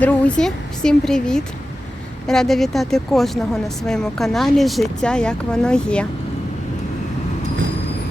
Друзі, всім привіт! Рада вітати кожного на своєму каналі Життя як воно є.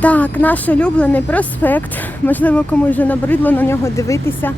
Так, наш улюблений проспект. Можливо, комусь вже набридло на нього дивитися,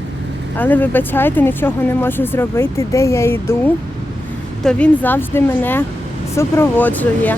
але вибачайте, нічого не можу зробити, де я йду, то він завжди мене супроводжує.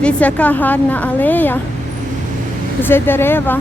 Дивіться, яка гарна алея, вже дерева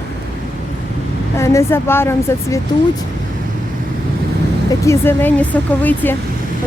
е, незабаром зацвітуть такі зелені соковиті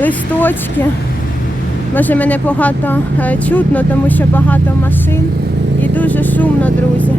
листочки. Може мене погано е, чутно, тому що багато машин і дуже шумно, друзі.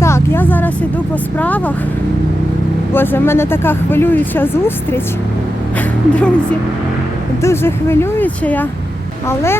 Так, я зараз іду по справах. Боже, в мене така хвилююча зустріч. Друзі, дуже хвилююча я, але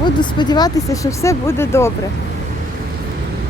буду сподіватися, що все буде добре.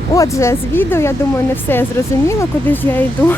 Отже, з відео, я думаю, не все зрозуміло, куди ж я йду.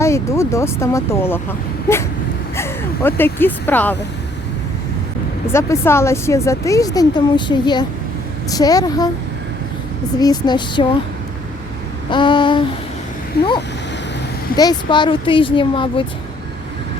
Я йду до стоматолога. От такі справи. Записала ще за тиждень, тому що є черга. Звісно, що е, ну, десь пару тижнів, мабуть,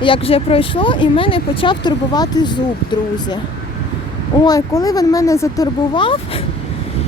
як вже пройшло, і мене почав турбувати зуб, друзі. Ой, коли він мене затурбував,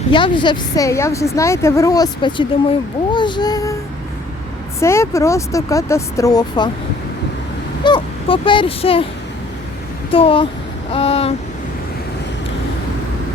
я вже все, я вже, знаєте, в розпачі думаю, боже. Це просто катастрофа. Ну, по-перше, то а,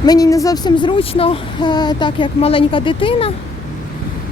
мені не зовсім зручно, а, так як маленька дитина.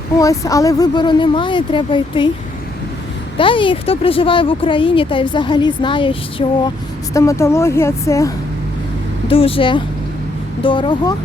Ось, але вибору немає, треба йти. Та і хто проживає в Україні та й взагалі знає, що стоматологія це дуже дорого.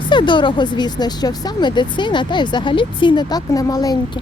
Все дорого, звісно, що вся медицина, та й взагалі ціни так не маленькі.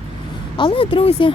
Але, друзі,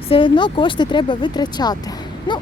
все одно кошти треба витрачати. Ну,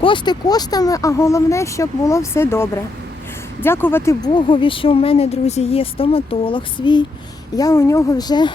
кошти коштами, а головне, щоб було все добре. Дякувати Богові, що у мене, друзі, є стоматолог свій. Я у нього вже е,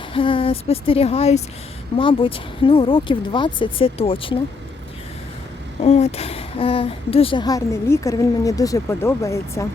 спостерігаюсь, мабуть, ну, років 20, це точно. От, е, дуже гарний лікар, він мені дуже подобається.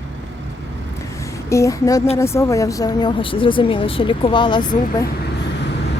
І неодноразово я вже у нього зрозуміла, що лікувала зуби.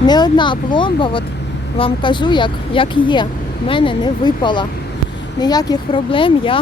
Не одна пломба, от вам кажу, як, як є, в мене не випала. Ніяких проблем я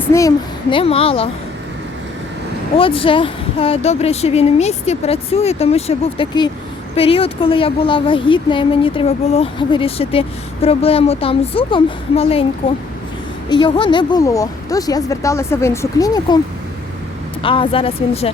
з ним не мала. Отже, е, добре, що він в місті працює, тому що був такий період, коли я була вагітна і мені треба було вирішити проблему там з зубом маленьку. І його не було. Тож я зверталася в іншу клініку, а зараз він вже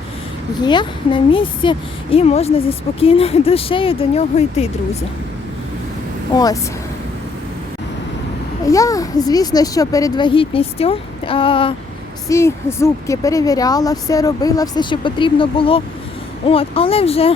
є на місці і можна зі спокійною душею до нього йти, друзі. Ось. Я, звісно, що перед вагітністю а, всі зубки перевіряла, все робила, все, що потрібно було. От, але вже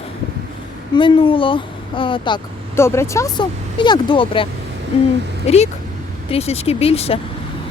минуло а, так добре часу. Як добре? Рік, трішечки більше.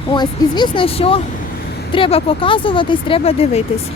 Ось, і звісно, що треба показуватись, треба дивитись.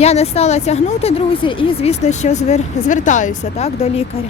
Я не стала тягнути, друзі, і звісно, що звер... звертаюся так, до лікаря.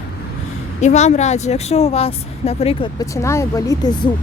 І вам раджу, якщо у вас, наприклад, починає боліти зуб,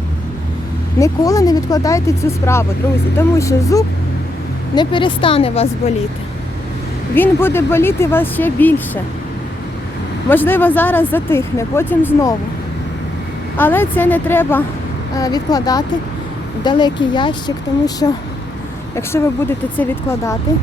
ніколи не відкладайте цю справу, друзі, тому що зуб не перестане вас боліти. Він буде боліти вас ще більше. Можливо, зараз затихне, потім знову. Але це не треба е, відкладати в далекий ящик, тому що якщо ви будете це відкладати,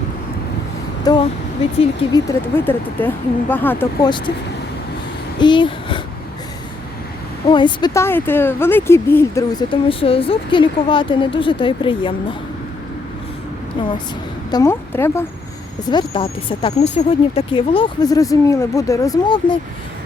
то ви тільки витратите багато коштів і ой, спитаєте великий біль, друзі, тому що зубки лікувати не дуже то і приємно. Ось. Тому треба звертатися. Так, ну сьогодні такий влог, ви зрозуміли, буде розмовний.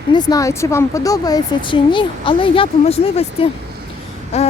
Не знаю, чи вам подобається, чи ні, але я по можливості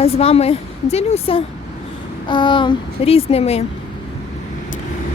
е, з вами ділюся е, різними,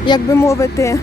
як би мовити,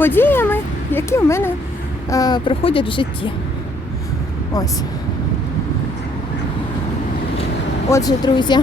подіями, які в мене е, проходять в житті. Ось. Отже, друзі,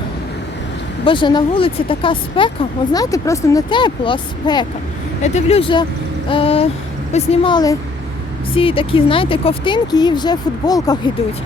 боже, на вулиці така спека. От знаєте, просто не тепло, а спека. Я дивлюсь, вже е, познімали всі такі, знаєте, ковтинки і вже в футболках йдуть.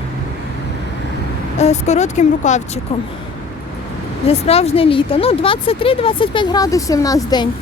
Е, з коротким рукавчиком. Вже справжнє літо. Ну, 23-25 градусів у нас день.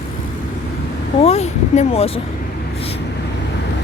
Ой, не можу.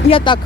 Я так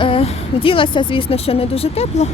е, вділася, звісно, що не дуже тепло.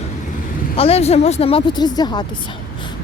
але вже можна, мабуть, роздягатися.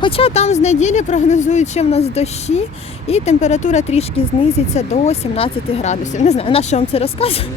Хоча там з неділі прогнозують, що в нас дощі, і температура трішки знизиться до 17 градусів. Не знаю, на що вам це розказую.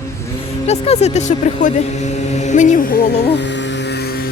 Розказую те, що приходить мені в голову.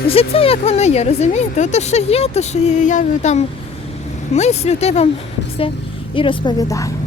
Життя як воно є, розумієте? Ото що є, то що я там мислю, те вам все і розповідаю.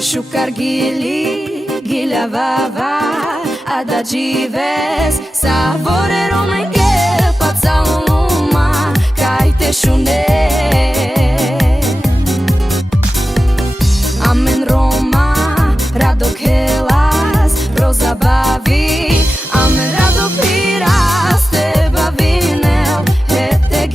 Shukar gili, gila vava Adagives, savore românche Pațau numa, caite șune Amen Roma, radochela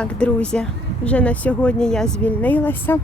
Так, друзі, вже на сьогодні я звільнилася.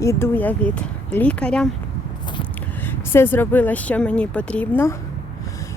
Іду я від лікаря. Все зробила, що мені потрібно.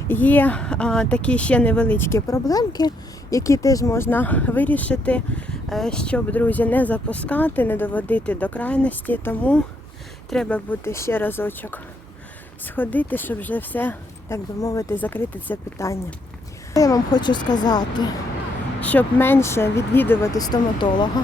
Є а, такі ще невеличкі проблемки, які теж можна вирішити, е, щоб, друзі, не запускати, не доводити до крайності. Тому треба бути ще разочок сходити, щоб вже все, так би мовити, закрити це питання. Я вам хочу сказати, щоб менше відвідувати стоматолога,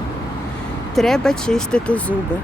треба чистити зуби.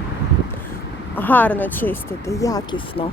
Гарно чистити, якісно.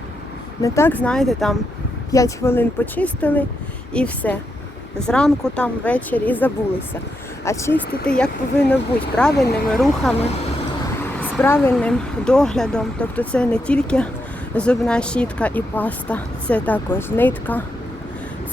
Не так, знаєте, там 5 хвилин почистили і все. Зранку там ввечері і забулися. А чистити як повинно бути правильними рухами, з правильним доглядом. Тобто це не тільки зубна щітка і паста, це також нитка,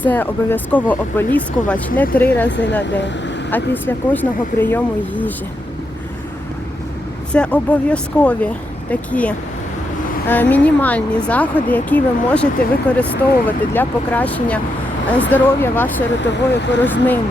це обов'язково ополіскувач не три рази на день, а після кожного прийому їжі. Це обов'язкові такі е, мінімальні заходи, які ви можете використовувати для покращення е, здоров'я вашої ротової порожнини.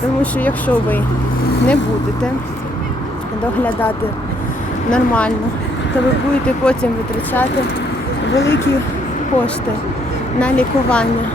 Тому що якщо ви не будете доглядати нормально, то ви будете потім витрачати великі кошти на лікування.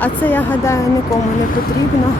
А це, я гадаю, нікому не потрібно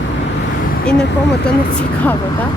і нікому то не цікаво, так?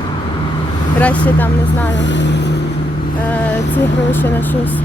Краще там, не знаю, е, ці гроші на щось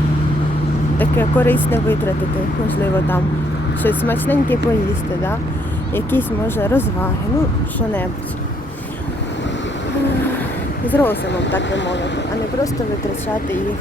таке корисне витратити, можливо, там щось смачненьке поїсти, да? якісь може розваги, ну що-небудь. З розумом, так би мовити, а не просто витрачати їх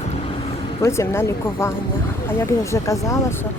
потім на лікування. А як я вже казала, що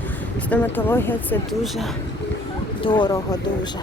стоматологія це дуже дорого, дуже.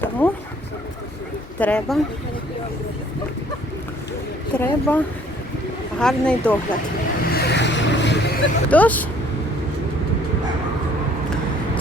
Тому треба, треба гарний догляд. Тож,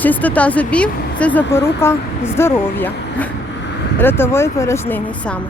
чистота зубів це запорука здоров'я, ротової порожнини саме.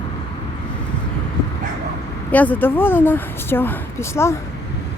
Я задоволена, що пішла,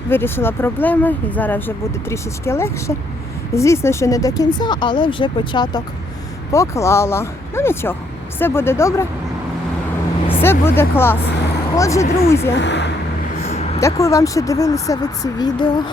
вирішила проблеми і зараз вже буде трішечки легше. Звісно, що не до кінця, але вже початок поклала. Ну нічого, все буде добре, все буде клас. Отже, друзі, дякую вам, що дивилися ви ці відео.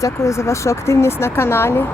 Дякую за вашу активність на каналі.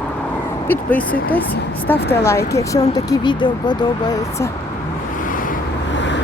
Підписуйтесь, ставте лайки, якщо вам такі відео подобаються.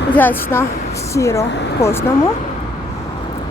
Вдячна щиро кожному.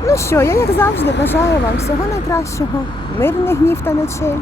Ну що, я як завжди бажаю вам всього найкращого, мирних днів та ночей.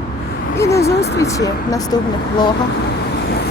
І до зустрічі в наступних влогах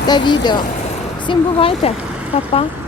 та відео. Всім бувайте! Па-па.